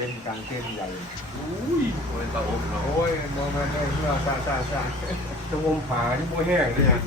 ต็นท์กลางเต็นท์ใหญ่อุ้ยโอ้ยตาอบเนาะโอ้ยมองมาได้เพื่อซาซาซาจะงมผาที่โมแห้งเลยนะ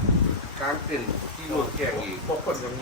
กลางเต็นท์ที่โลดแข่งอีกพวกคนยัง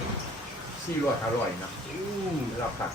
สี่ร้อยห้าร้อยนะอืมราคา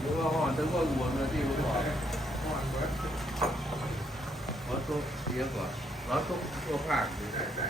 หรือว่าห่อนถึงว่าหลวงนะที่รู้ว่าว่าตัวเยอะกว่าว่าตัวตัวภาคนี่ได้ได้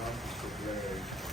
ได้พ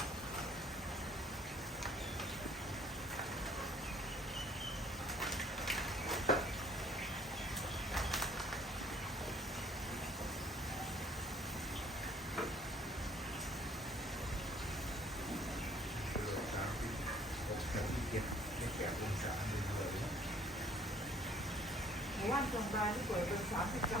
ว่านจงบาที่เปิดเป็นสามสิบเก้า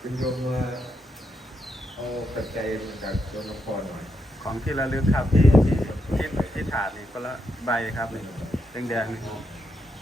คุณโยมมาเอาปัจจัยมาจากโยนพรหน่อย ของที่ระลึกครับที่ที่ที่ที่ถาดนี่คนละใบครับนี่แดงๆนี่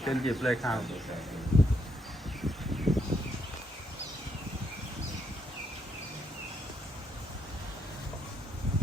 เชิญหยิบเลยครับ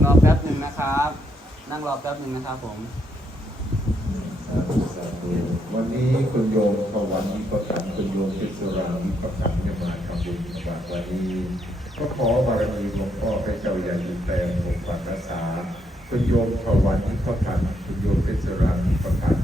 รอแป๊บหนึ่งนะครับ นั่งรอแป๊บหนึ่งนะครับผม วันนี้ คุณโยมพวันมีประกันคุณโยมพิสุรามีประกันจะมาทำบุญฝากวันนี้ก็ขอบารมีหลวงพ่อให้เจ้าใหญ่ดูแลปกปักรักษาคุณโยมพวันมีประกันคุณโยมพิสุรามีประกัน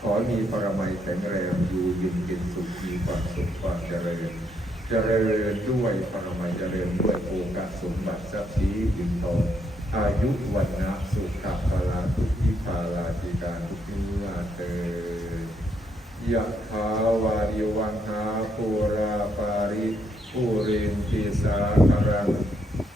ขอมีปรมัยแข็งแรงอยู่เย็นเป็นสุขมีความสุขความเจริญเจริญด้วยปรมัยเจริญด้วยโอกาสสมบัติทรัพย์สินดินทองอายุวันนะสุขภาลาทุกทิพาล ยะถาวาริวังหาปูราปาริปูเรนติสาคารัง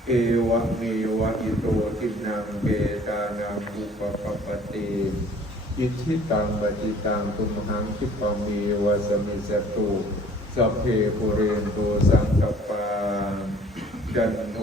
เอวะเมวะอิโตทินังเบตานังอุปปปติอิทิตังปฏิตังตุมหังคิปะเมวะสมิสตุสัพเพปุเรนโตสังกปาจันโท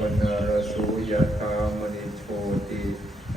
มนารโสยะธามณิโชติ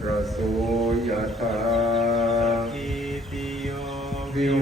รโสยธา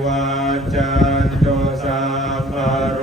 วาจันโตสัพพโร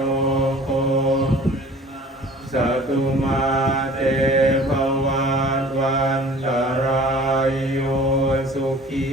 โคสตุมาเตภวันวันตรายโยสุขี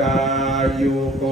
กายุโก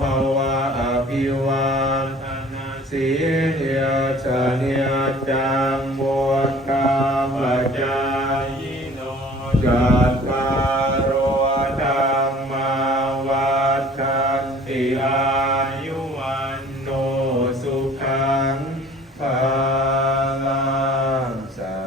ภวะอภิวันสียชาเนียจังบวชกามจายโนจา